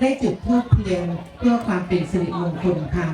ได้จุดธูปเทียนเพื่อความเป็นสิริมงคลค่ะ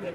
ดิ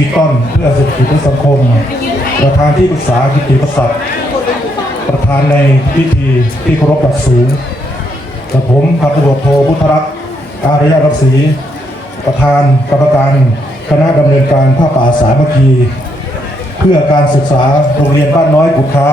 จิตอลเพื่อเศรษฐกิจและสังคม ประธานที่ปรึกษากิติประศักดิ์ประธานในพิธีที่เคารพดักสูงกับผมพันตำรวจโทพุทธรัตน์ อารยรักษีประธานกรรมการคณะดำเนินการผ้าป่าสามัคคี เพื่อการศึกษาโรงเรียนบ้านน้อยกุค้า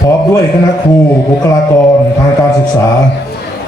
พร้อมด้วยคณะครูบุคลากรทางการศึกษา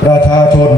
ประชาชน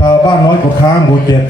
ชาวบ้านน้อยกุค้าหมู่เจ็ด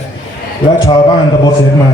และชาวบ้านตำบลเสมา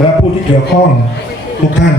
และผู้ที่เกี่ยวข้องทุกท่าน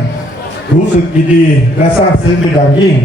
รู้สึกยินดีและซาบซึ้งเป็นอย่างยิ่ง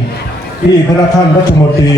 ที่พระท่านรัฐมนตรี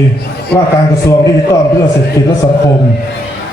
ว่าการกระทรวงดิจิทัลเพื่อเศรษฐกิจและสังคม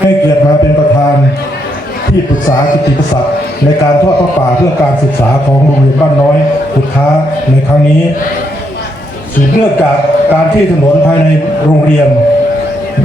ให้เกียรติมาเป็นประธานที่ปรึกษากิติประศักดิ์ในการทอดพระป่าเพื่อการศึกษาของโรงเรียนบ้านน้อยกุดค้าในครั้งนี้สืบเนื่องจากการที่ถนนภายในโรงเรียน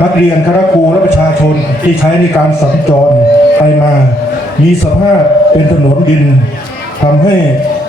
นักเรียนคณะครูและประชาชนที่ใช้ในการสัญจรไปมา มีสภาพเป็นถนนดินทำให้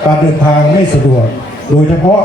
การเดินทางไม่สะดวก โดยเฉพาะ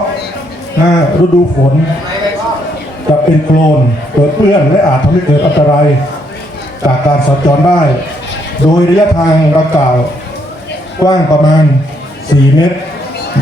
หน้าฤดูฝน จะเป็นโคลนเปิดเปื้อนและอาจทำให้เกิดอันตราย จากการสัญจรได้ โดยระยะทางดังกล่าว กว้างประมาณ 4 เมตร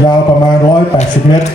ยาวประมาณ 180 เมตร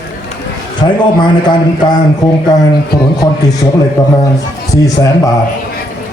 ใช้งบมาในการดำเนินการโครงการถนนคอนกรีตเสริมเหล็กประมาณ 4 แสนบาท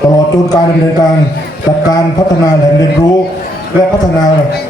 ตลอดจนการดำเนินการจัดการพัฒนาแหล่งเรียนรู้ และพัฒนา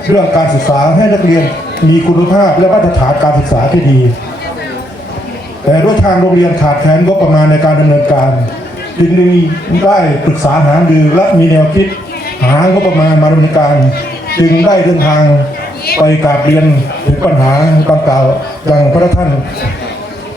เรื่องการศึกษาให้นักเรียนมีคุณภาพและมาตรฐานการศึกษาที่ดี แต่ด้วยทางโรงเรียนขาดแคลนงบประมาณในการดำเนินการ จึงได้ปรึกษาหารือและมีแนวคิดหางบประมาณมาดำเนินการ จึงได้เดินทางไปกราบเรียนถึงปัญหาดังกล่าวอย่างพระท่าน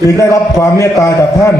จึงได้รับความเมตตาจากท่าน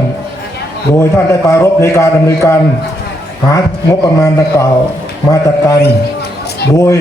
โดยท่านได้ปรารภในการดำเนินการ หางบประมาณดังกล่าวมาจัดการ โดย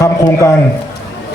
ทำโครงการ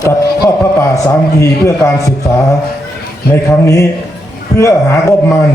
จัดทอดพระป่าสามัคคีเพื่อการศึกษาในครั้งนี้ เพื่อหางบประมาณ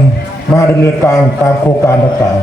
มาดำเนินการตามโครงการดังกล่าว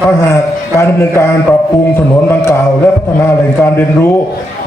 ถ้าหากการดำเนินการปรับปรุงถนนดังกล่าว และพัฒนาแหล่งการเรียนรู้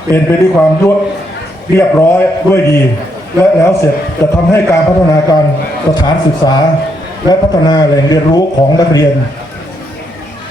เป็นไปด้วยความรวดเรียบร้อยด้วยดี และแล้วเสร็จจะทำให้การพัฒนาการสถานศึกษา และพัฒนาแหล่งเรียนรู้ของนักเรียน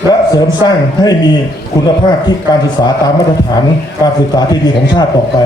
และเสริมสร้างให้มีคุณภาพที่การศึกษาตามมาตรฐานการศึกษาที่ดีของชาติต่อไป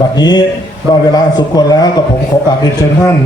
บัดนี้เราเวลาสมควรแล้วกับผมขอกราบเรียนเชิญท่าน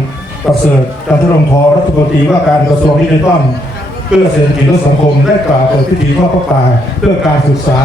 ประเสริฐจันทรงทองรัฐมนตรีว่าการกระทรวงดิจิทัลเพื่อเศรษฐกิจและสังคมได้กล่าวเปิดพิธีทอดพระป่าเพื่อการศึกษา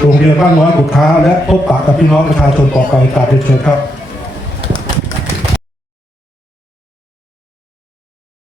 โรงเรียนบ้านน้อยกุดค้าและพบปะกับพี่น้องประชาชนต่อไปกราบเรียนเชิญครับ